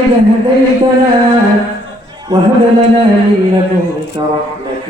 إذ هديتنا وهب لنا من لدنك رحمة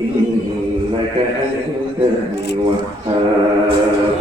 إنك أنت الوهاب.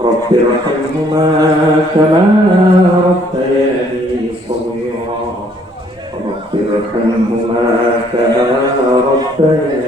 رب ارحمهما كما ربياني صغيرا. رب ارحمهما كما ربياني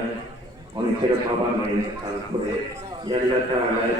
অনেকের বাবা নাই তারপরে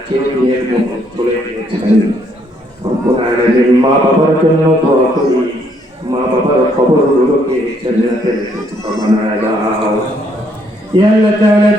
কেউ চলে গিয়েছেন মা বাবার জন্য দোয়া করি। মা বাবার খবরগুলোকে জান্নাতের বানায় দাও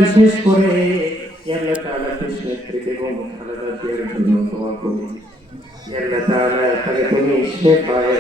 বিশেষ করে ইয়া আল্লাহ তাআলা কৃষ্ণেত্রী বেগম খালেদা জিয়ার জন্য দোয়া করি। ইয়া আল্লাহ তাআলা তাকে তুমি শেফায়ে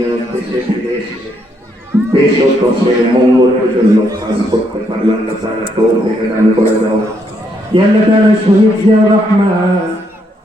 জন্য দেশে এসে দেশ ও মঙ্গলের জন্য কাজ করতে পারলেন আল্লাহ তাআলা তৌফিক দান করে দাও ইয়া আল্লাহ তাআলা শহীদ জিয়াউর রহমান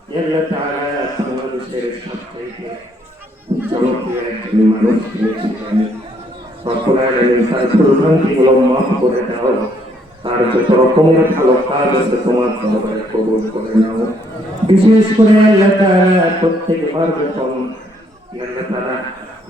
ইয়া আল্লাহ তাআলা বাংলাদেশের সবথেকে জনপ্রিয় একজন মানুষ ছিলেন আলামিন তার ভুলভ্রান্তিগুলো মাফ করে দাও তার যত রকমের ভালো কাজ আছে তোমার দরবারে কবুল করে নাও বিশেষ করে আল্লাহ তাআলা প্রত্যেকবার যখন আল্লাহ তাআলা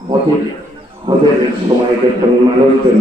হজের হজের সময় যখন মানুষজন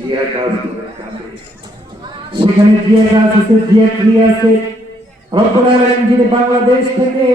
জিয়া করে কাঁদে সেখানে জিয়া গাছ আছে, জিয়া ট্রি আছে। বাংলাদেশ থেকে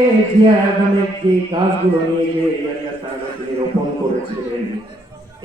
যে গাছগুলো নিয়ে যে আল্লাহ তাআলা তিনি রোপণ করেছিলেন,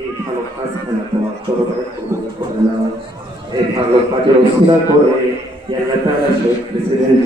এই ভালো কাজখানা তোমার করে নাও। এই ভালো করে প্রেসিডেন্ট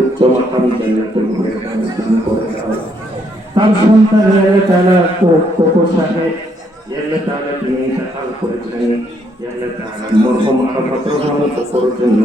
উচ্চ মাকাম করে তার সন্তান আল্লাহ তাআলা কোকো সাহেব আল্লাহ তাআলা তিনি ইন্তেকাল করেছেন। জন্য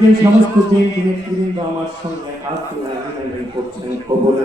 যে দিন আমার সঙ্গে করছেন করে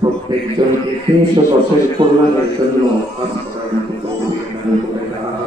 প্রত্যেকজনকে তিনশো দশের কল্যাণের জন্য তৌফিক দান করে দাও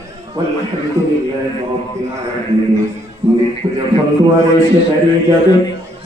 যখন তোমার এসে দাঁড়িয়ে যাবে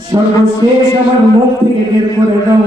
সর্বশেষ আমার মুখ থেকে বের করে দাও